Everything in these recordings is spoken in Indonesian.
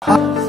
好。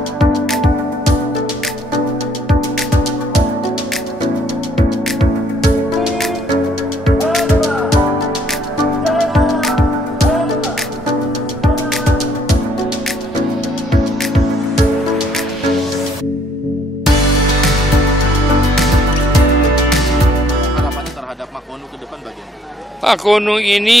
Kono ini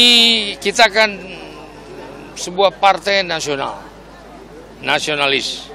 kita kan sebuah partai nasional, nasionalis.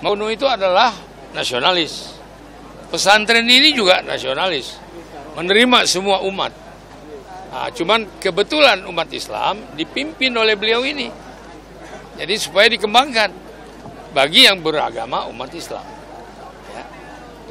Kono itu adalah nasionalis. Pesantren ini juga nasionalis, menerima semua umat. Nah, cuman kebetulan umat Islam dipimpin oleh beliau ini. Jadi supaya dikembangkan bagi yang beragama umat Islam. Ya.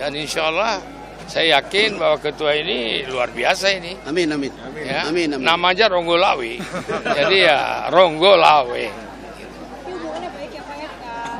Dan insya Allah saya yakin bahwa ketua ini luar biasa ini. Amin amin. Ya, Amin amin. Nama aja Ronggo Lawi. Jadi ya Ronggo Lawe. hubungannya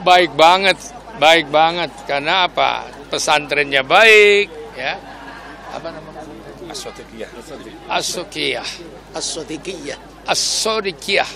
baik banget, baik banget. Karena apa? Pesantrennya baik, ya. Apa namanya? Asotikiyah. Asokiyah. Asodikiyah.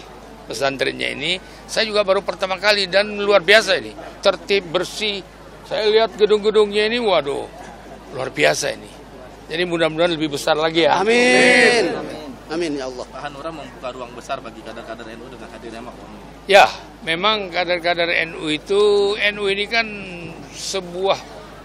Pesantrennya ini, saya juga baru pertama kali dan luar biasa ini. Tertib, bersih. Saya lihat gedung-gedungnya ini, waduh, luar biasa ini. Jadi mudah-mudahan lebih besar lagi ya. Amin. Amin ya Allah. Pak Hanura membuka ruang besar bagi kader-kader NU dengan hadirnya Makono. Ya, memang kader-kader NU itu, NU ini kan sebuah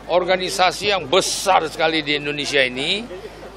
organisasi yang besar sekali di Indonesia ini,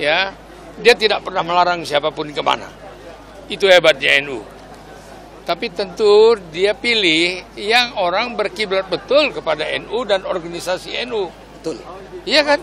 ya. Dia tidak pernah melarang siapa pun ke mana. Itu hebatnya NU. Tapi tentu dia pilih yang orang berkiblat betul kepada NU dan organisasi NU. Betul. Iya kan?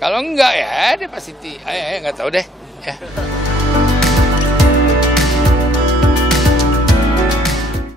Kalau enggak ya dia pasti, ti- eh, eh, enggak tahu deh. Ya.